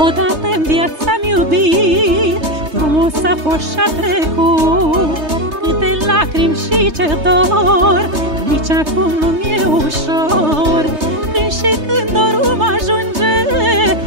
Odată în viața mi iubit, frumos a fost și-a trecut, Câte lacrimi și ce dor, nici acum nu mi-e ușor. Când și când dorul mă ajunge,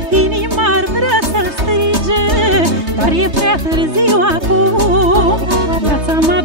inima ar vrea să strige, Dar e prea târziu acum, viața mea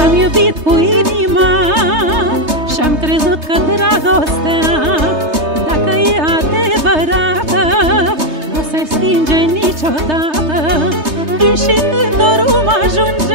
Am iubit cu inima Și-am crezut că dragostea Dacă e adevărată Nu se stinge niciodată. Când și când dorul mă ajunge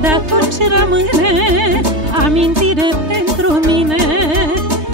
de atunci rămâne Amintire pentru mine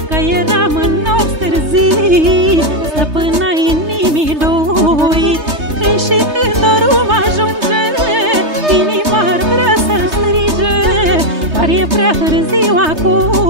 Că eram în nopți târzii Stăpâna inimii lui. Când și când dorul mă ajunge Inima ar vrea să strige Dar e prea târziu acum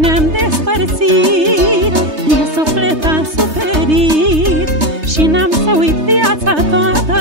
ne-am despărțit Din suflet am suferit Și n-am să uit viața toată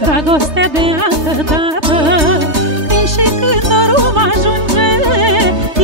Dragostea de altă dată. Când și când dorul mă ajunge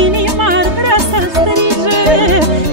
Inima ar vrea să strige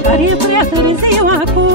Dar e prea târziu acum